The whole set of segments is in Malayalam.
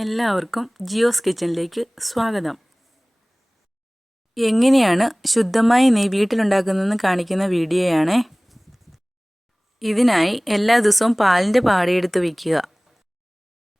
എല്ലാവർക്കും ജിയോസ് കിച്ചണിലേക്ക് സ്വാഗതം. എങ്ങനെയാണ് ശുദ്ധമായ നെയ് വീട്ടിലുണ്ടാക്കുന്നതെന്ന് കാണിക്കുന്ന വീഡിയോയാണേ. ഇതിനായി എല്ലാ ദിവസവും പാലിന്റെ പാടയെടുത്ത് വയ്ക്കുക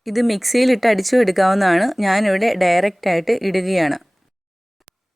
ഇത് മിക്സിയിലിട്ട് അടിച്ചു എടുക്കാവുന്നതാണ്. ഞാനിവിടെ ഡയറക്റ്റായിട്ട് ഇടുകയാണ്.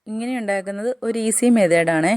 ഇങ്ങനെ ഉണ്ടാക്കുന്നത് ഒരു ഈസി മെത്തേഡാണേ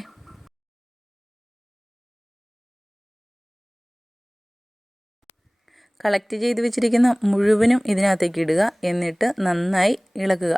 കളക്ട് ചെയ്ത് വെച്ചിരിക്കുന്ന മുഴുവനും ഇതിനകത്തേക്ക് ഇടുക. എന്നിട്ട് നന്നായി ഇളക്കുക.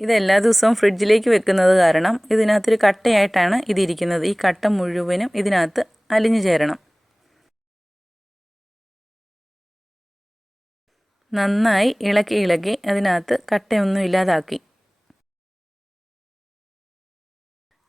ഇത് എല്ലാ ദിവസവും ഫ്രിഡ്ജിലേക്ക് വെക്കുന്നത് കാരണം ഇതിനകത്തൊരു കട്ടയായിട്ടാണ് ഇതിരിക്കുന്നത്. ഈ കട്ട മുഴുവനും ഇതിനകത്ത് അലിഞ്ഞു ചേരണം. നന്നായി ഇളക്കി ഇളക്കി അതിനകത്ത് കട്ടയൊന്നും ഇല്ലാതാക്കി.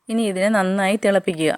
ഇനി ഇതിനെ നന്നായി തിളപ്പിക്കുക.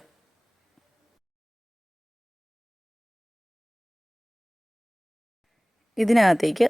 ഇതിനകത്തേക്ക്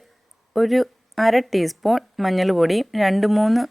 ഒരു അര ടീസ്പൂൺ മഞ്ഞൾപൊടിയും രണ്ട് മൂന്ന്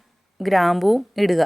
ഗ്രാമ്പൂവും ഇടുക.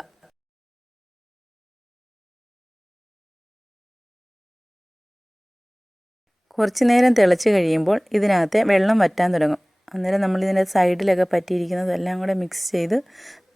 കുറച്ച് നേരം തിളച്ച് കഴിയുമ്പോൾ ഇതിനകത്തെ വെള്ളം വറ്റാൻ തുടങ്ങും. അന്നേരം നമ്മളിതിന്റെ സൈഡിലൊക്കെ പറ്റിയിരിക്കുന്നതെല്ലാം കൂടെ മിക്സ് ചെയ്ത്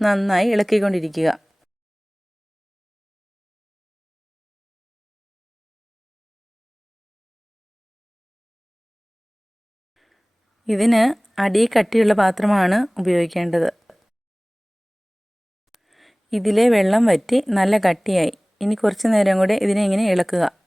നന്നായി ഇളക്കിക്കൊണ്ടിരിക്കുക. ഇതിന് അടി കട്ടിയുള്ള പാത്രമാണ് ഉപയോഗിക്കേണ്ടത്. ഇതിലെ വെള്ളം വറ്റി നല്ല കട്ടിയായി. ഇനി കുറച്ച് നേരം കൂടെ ഇതിനെ ഇങ്ങനെ ഇളക്കുക.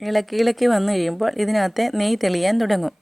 ഇളക്കി ഇളക്കി വന്നു കഴിയുമ്പോൾ ഇതിനകത്തെ നെയ്യ് തെളിയാൻ തുടങ്ങും.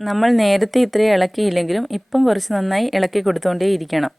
നമ്മൾ നേരത്തെ ഇത്രയും ഇളക്കിയില്ലെങ്കിലും ഇപ്പം കുറച്ച് നന്നായി ഇളക്കി കൊടുത്തുകൊണ്ടേയിരിക്കണം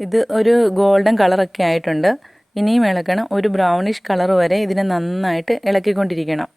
ഇത് ഒരു ഗോൾഡൻ കളറൊക്കെ ആയിട്ടുണ്ട്. ഇനിയും ഇളക്കണം. ഒരു ബ്രൗണിഷ് കളർ വരെ ഇതിനെ നന്നായിട്ട് ഇളക്കിക്കൊണ്ടിരിക്കണം.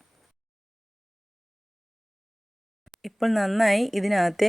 ഇപ്പോൾ നന്നായി ഇതിനകത്തെ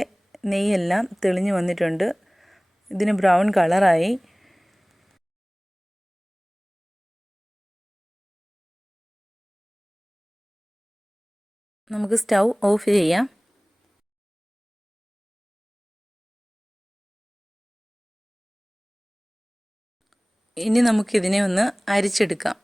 നെയ്യെല്ലാം തെളിഞ്ഞു വന്നിട്ടുണ്ട്. ഇതിന് ബ്രൗൺ കളറായി. നമുക്ക് സ്റ്റൗ ഓഫ് ചെയ്യാം. ഇനി നമുക്കിതിനെ ഒന്ന് അരിച്ചെടുക്കാം.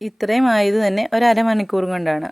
ഇത്രയും ആയത് തന്നെ ഒരു അരമണിക്കൂർ കൊണ്ടാണ്.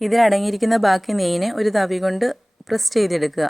ഇതിൽ അടങ്ങിയിരിക്കുന്ന ബാക്കി നെയ്യിനെ ഒരു തവി കൊണ്ട് പ്രസ് ചെയ്തെടുക്കുക.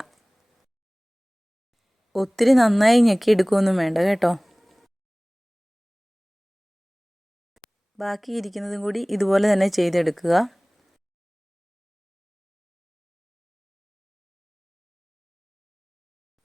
ഒത്തിരി നന്നായി ഞെക്കി എടുക്കുകയൊന്നും വേണ്ട കേട്ടോ. ബാക്കി ഇരിക്കുന്നതും കൂടി ഇതുപോലെ തന്നെ ചെയ്തെടുക്കുക.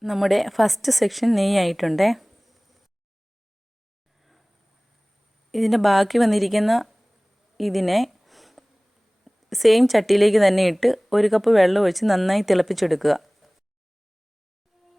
നമ്മുടെ ഫസ്റ്റ് സെക്ഷൻ നെയ്യായിട്ടുണ്ടേ ഇതിന്റെ ബാക്കി വന്നിരിക്കുന്ന ഇതിനെ സെയിം ചട്ടിയിലേക്ക് തന്നെ ഇട്ട് ഒരു കപ്പ് വെള്ളം ഒഴിച്ച് നന്നായി തിളപ്പിച്ചെടുക്കുക.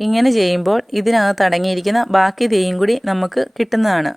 ഇങ്ങനെ ചെയ്യുമ്പോൾ ഇതിനകത്ത് അടങ്ങിയിരിക്കുന്ന ബാക്കി തേയും കൂടി നമുക്ക് കിട്ടുന്നതാണ്.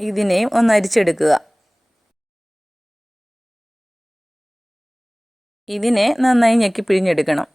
ഇതിനെയും ഒന്ന് അരിച്ചെടുക്കുക. ഇതിനെ നന്നായി ഞെക്കി പിഴിഞ്ഞെടുക്കണം.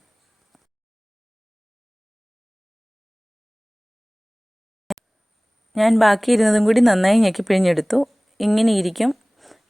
ഞാൻ ബാക്കി ഇരുന്നതും കൂടി നന്നായി ഞെക്കി പിഴിഞ്ഞെടുത്തു. ഇങ്ങനെ ഇരിക്കും.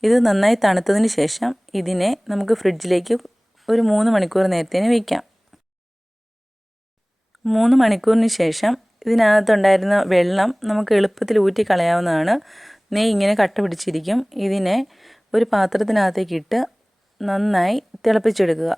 ഇത് നന്നായി തണുത്തതിന് ശേഷം ഇതിനെ നമുക്ക് ഫ്രിഡ്ജിലേക്ക് ഒരു മൂന്ന് മണിക്കൂർ നേരത്തേന് വയ്ക്കാം മൂന്ന് മണിക്കൂറിന് ശേഷം ഇതിനകത്തുണ്ടായിരുന്ന വെള്ളം നമുക്ക് എളുപ്പത്തിൽ ഊറ്റി കളയാവുന്നതാണ്. നെയ്യ് ഇങ്ങനെ കട്ട പിടിച്ചിരിക്കും. ഇതിനെ ഒരു പാത്രത്തിനകത്തേക്ക് ഇട്ട് നന്നായി തിളപ്പിച്ചെടുക്കുക.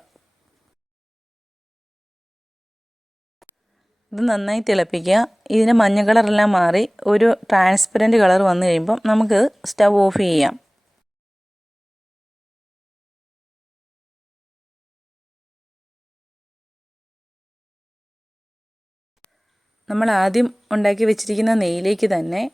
ഇത് നന്നായി തിളപ്പിക്കുക. ഇതിന് മഞ്ഞ കളറെല്ലാം മാറി ഒരു ട്രാൻസ്പെറന്റ് കളർ വന്നു കഴിയുമ്പം നമുക്ക് സ്റ്റവ് ഓഫ് ചെയ്യാം. നമ്മൾ ആദ്യം ഉണ്ടാക്കി വെച്ചിരിക്കുന്ന നെയ്യിലേക്ക് തന്നെ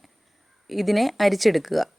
ഇതിനെ അരിച്ചെടുക്കുക.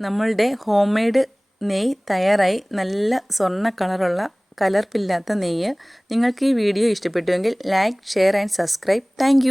നമ്മളുടെ ഹോം മെയ്ഡ് നെയ്യ് തയ്യാറായി നല്ല സ്വർണ കളറുള്ള കലർപ്പില്ലാത്ത നെയ്യ്. നിങ്ങൾക്ക് ഈ വീഡിയോ ഇഷ്ടപ്പെട്ടുവെങ്കിൽ like share and subscribe thank